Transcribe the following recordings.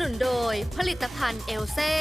นุนโดยผลิตภัณฑ์เอลเซ่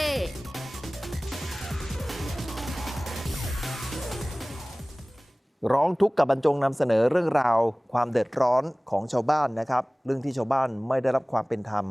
ร้องทุกข์กับบรรจงนำเสนอเรื่องราว ความเดือดร้อนของชาวบ้านนะครับ เรื่องที่ชาวบ้านไม่ได้รับความเป็นธรรม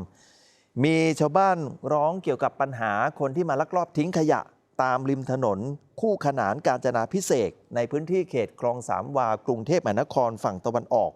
มีชาวบ้านร้องเกี่ยวกับปัญหาคนที่มาลักลอบทิ้งขยะตามริมถนน คู่ขนานกาญจนาพิเศษในพื้นที่เขตคลองสามวากรุงเทพมหานครฝั่งตะวันออก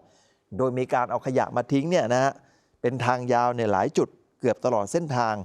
โดยมีการเอาขยะมาทิ้งเนี่ยนะฮะเป็นทางยาวเนี่ยหลายจุด เกือบตลอดเส้นทาง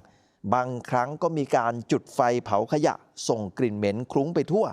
บางครั้งก็มีการจุดไฟเผาขยะ ส่งกลิ่นเหม็นคลุ้งไปทั่ว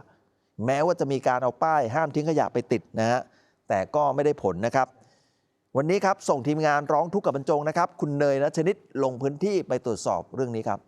แม้ว่าจะมีการเอาป้ายห้ามทิ้งขยะไปติดนะฮะแต่ก็ไม่ได้ผลนะครับ วันนี้ครับส่งทีมงานร้องทุกข์กับบรรจงนะครับ คุณเนยนัชนิดลงพื้นที่ไปตรวจสอบเรื่องนี้ครับ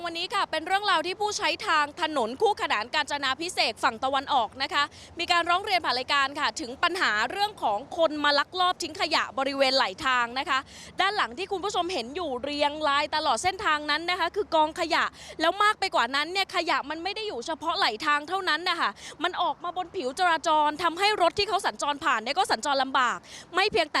วันนี้ค่ะเป็นเรื่องราวที่ผู้ใช้ทางถนนคู่ขนานกาญจนาพิเศษฝั่งตะวันออกนะคะ มีการร้องเรียนผ่านรายการค่ะ ถึงปัญหาเรื่องของคนมาลักลอบทิ้งขยะบริเวณไหลทางนะคะ ด้านหลังที่คุณผู้ชมเห็นอยู่เรียงรายตลอดเส้นทางนั้นนะคะ คือกองขยะแล้วมากไปกว่านั้นเนี่ยขยะมันไม่ได้อยู่เฉพาะไหลทางเท่านั้นนะคะมันออกมาบนผิวจราจรทำให้รถที่เขาสัญจรผ่านเนี่ยก็สัญจรลำบาก ไม่เพียงแต่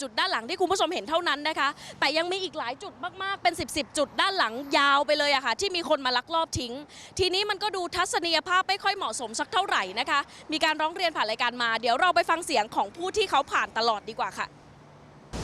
จุดด้านหลังที่คุณผู้ชมเห็นเท่านั้นนะคะ แต่ยังมีอีกหลายจุดมากๆเป็น 10บสจุดด้านหลังยาวไปเลยอะค่ะที่มีคนมาลักลอบทิ้ง ทีนี้มันก็ดูทัศนียภาพไม่ค่อยเหมาะสมสักเท่าไหร่นะคะ มีการร้องเรียนผ่านรายการมา เดี๋ยวเราไปฟังเสียงของผู้ที่เขาผ่านตลอดดีกว่าค่ะ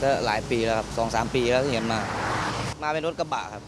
ก็หลายปีแล้วครับสองสามปีแล้วที่เห็นมา มาเป็นรถกระบะครับ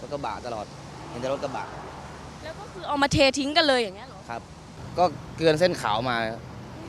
รถกระบะตลอดเห็นแต่รถกระบะแล้วก็คือเอามาเททิ้งกันเลยอย่างเงี้ยเหรอครับ ก็เกินเส้นขาวมา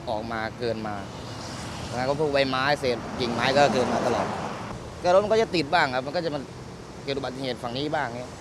ออกมาเกินมาแล้วก็พวกใบไม้เศษกิ่งไม้ก็เกินมาตลอดก็รถมันก็จะติดบ้างครับ มันก็จะมันเกิดอุบัติเหตุฝั่งนี้บ้างเงี้ย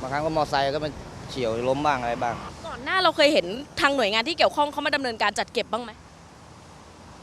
บางครั้งก็มอไซค์ก็มันเฉียวล้มบ้างอะไรบ้าง ก่อนหน้าเราเคยเห็นทางหน่วยงานที่เกี่ยวข้องเขามาดำเนินการจัดเก็บบ้างไหม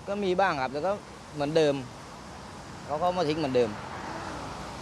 ก็มีบ้างครับแต่ก็เหมือนเดิมเขาก็มาทิ้งเหมือนเดิม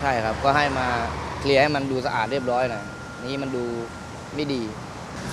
ใช่ครับก็ให้มาเคลียร์ให้มันดูสะอาดเรียบร้อยหน่อยนี่มันดูไม่ดี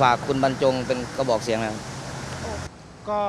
ฝากคุณบรรจงเป็นกระบอกเสียงนะครับก็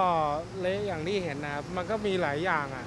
เละอย่างที่เห็นนะครับมันก็มีหลายอย่างอะ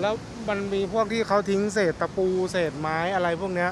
แล้วมันมีพวกที่เขาทิ้งเศษตะปูเศษไม้อะไรพวกเนี้ย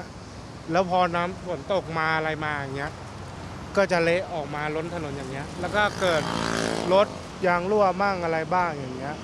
แล้วพอน้ำฝนตกมาอะไรมาอย่างเงี้ย ก็จะเละออกมาล้นถนนอย่างเงี้ย แล้วก็เกิดรถยางรั่วบ้างอะไรบ้างอย่างเงี้ย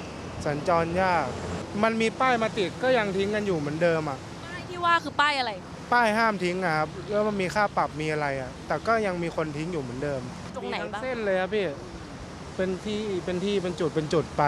สัญจรยาก มันมีป้ายมาติดก็ยังทิ้งกันอยู่เหมือนเดิมอะ ป้ายที่ว่าคือป้ายอะไร ป้ายห้ามทิ้งอะครับแล้วมันมีค่าปรับมีอะไรอะ แต่ก็ยังมีคนทิ้งอยู่เหมือนเดิมตรงไหนมีทั้บ้าง เส้นเลยครับพี่ เป็นที่เป็นที่เป็นจุดเป็นจุดไป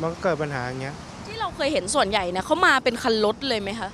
มันก็เกิดปัญหาอย่างเงี้ย ที่เราเคยเห็นส่วนใหญ่เนี่ยเขามาเป็นคันรถเลยไหมคะ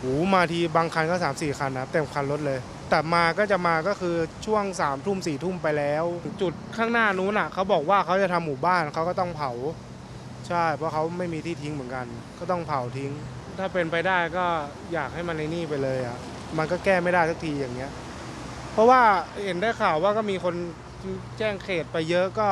โอ้มาทีบางคันก็3ามสี่คันนะเต็มคันรถเลย แต่มาก็จะมาก็คือช่วง3ามทุ่มสี่ทุ่มไปแล้ว จุดข้างหน้านู้นอะเขาบอกว่าเขาจะทำหมู่บ้านเขาก็ต้องเผา ใช่ เพราะเขาไม่มีที่ทิ้งเหมือนกัน ก็ต้องเผาทิ้ง ถ้าเป็นไปได้ก็อยากให้มันในนี่ไปเลยอะมันก็แก้ไม่ได้สักทีอย่างเงี้ย เพราะว่าเห็นได้ข่าวว่าก็มีคนแจ้งเขตไปเยอะก็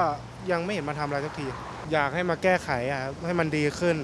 ยังไม่เห็นมาทำอะไรสักที อยากให้มาแก้ไขอะให้มันดีขึ้น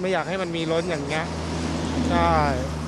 ไม่อยากให้มันมีล้นอย่างเงี้ย ใช่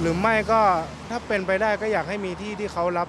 หรือไม่ก็ถ้าเป็นไปได้ก็อยากให้มีที่ที่เขารับ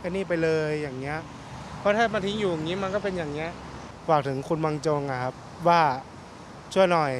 ไอ้นี่ไปเลยอย่างเงี้ย เพราะถ้ามาทิ้งอยู่อย่างนี้มันก็เป็นอย่างเงี้ยฝากถึงคุณบางจงอะครับว่าช่วยหน่อย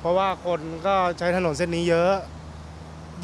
เพราะว่าคนก็ใช้ถนนเส้นนี้เยอะ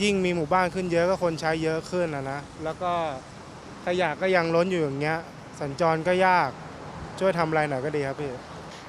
ยิ่งมีหมู่บ้านขึ้นเยอะก็คนใช้เยอะขึ้นนะนะแล้วก็ขยะก็ยังล้นอยู่อย่างเงี้ย สัญจรก็ยากช่วยทำอะไรหน่อยก็ดีครับพี่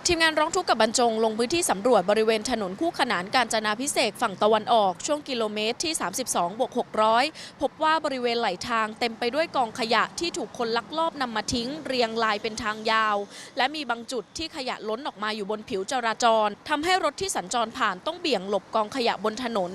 ทีมงานร้องทุกข์กับบรรจงลงพื้นที่สำรวจบริเวณถนนคู่ขนานกาญจนาพิเศษฝั่งตะวันออกช่วงกิโลเมตรที่ 32บวก600 พบว่าบริเวณไหลทางเต็มไปด้วยกองขยะที่ถูกคนลักลอบนำมาทิ้ง เรียงรายเป็นทางยาว และมีบางจุดที่ขยะล้นออกมาอยู่บนผิวจราจรทำให้รถที่สัญจรผ่านต้องเบี่ยงหลบกองขยะบนถนน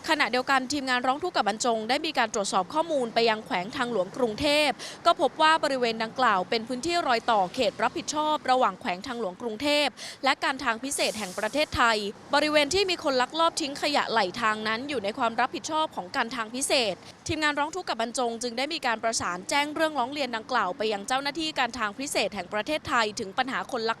ขณะเดียวกันทีมงานร้องทุกข์กับบรรจง ได้มีการตรวจสอบข้อมูลไปยังแขวงทางหลวงกรุงเทพ ก็พบว่าบริเวณดังกล่าวเป็นพื้นที่รอยต่อเขตรับผิดชอบ ระหว่างแขวงทางหลวงกรุงเทพและการทางพิเศษแห่งประเทศไทย บริเวณที่มีคนลักลอบทิ้งขยะไหลทางนั้นอยู่ในความรับผิดชอบของการทางพิเศษ ทีมงานร้องทุกข์กับบรรจง จึงได้มีการประสานแจ้งเรื่องร้องเรียนดังกล่าวไปยังเจ้าหน้าที่การทางพิเศษแห่งประเทศไทย ถึงปัญหาคนลัก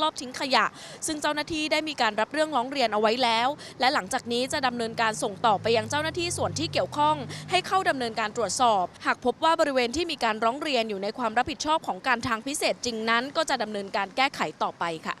ลอบทิ้งขยะ ซึ่งเจ้าหน้าที่ได้มีการรับเรื่องร้องเรียนเอาไว้แล้ว และหลังจากนี้จะดำเนินการส่งต่อไปยังเจ้าหน้าที่ส่วนที่เกี่ยวข้อง ให้เข้าดำเนินการตรวจสอบ หากพบว่าบริเวณที่มีการร้องเรียนอยู่ในความรับผิดชอบของการทางพิเศษจริงนั้น ก็จะดำเนินการแก้ไขต่อไปค่ะ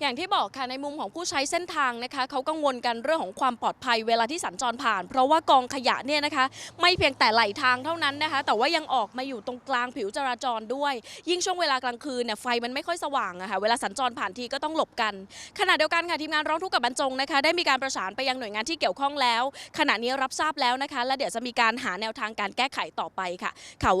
อย่างที่บอกค่ะในมุมของผู้ใช้เส้นทางนะคะเขากังวลกันเรื่องของความปลอดภัยเวลาที่สัญจรผ่าน เพราะว่ากองขยะเนี่ยนะคะไม่เพียงแต่ไหลทางเท่านั้นนะคะ แต่ว่ายังออกมาอยู่ตรงกลางผิวจราจรด้วย ยิ่งช่วงเวลากลางคืนเนี่ยไฟมันไม่ค่อยสว่างอะค่ะเวลาสัญจรผ่านทีก็ต้องหลบกัน ขณะเดียวกันค่ะทีมงานร้องทุกข์กับบรรจงนะคะได้มีการประสานไปยังหน่วยงานที่เกี่ยวข้องแล้ว ขณะนี้รับทราบแล้วนะคะ และเดี๋ยวจะมีการหาแนวทางการแก้ไขต่อไปค่ะ ข่าวว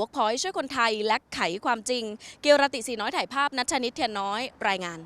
o กพอยช่วยคนไทยและไขความจริง เกียรติสีน้อยถ่ายภาพนัชชนิดเทียนน้อยรายงาน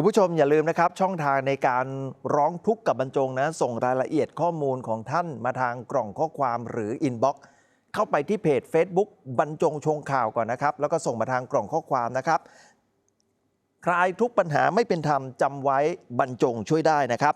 คุณผู้ชมอย่าลืมนะครับ ช่องทางในการร้องทุกข์กับบรรจงนะ ส่งรายละเอียดข้อมูลของท่านมาทางกล่องข้อความหรืออินบ็อกซ์เข้าไปที่เพจ Facebook บรรจงชงข่าวก่อนนะครับ แล้วก็ส่งมาทางกล่องข้อความนะครับคลายทุกปัญหาไม่เป็นธรรมจำไว้บรรจงช่วยได้นะครับ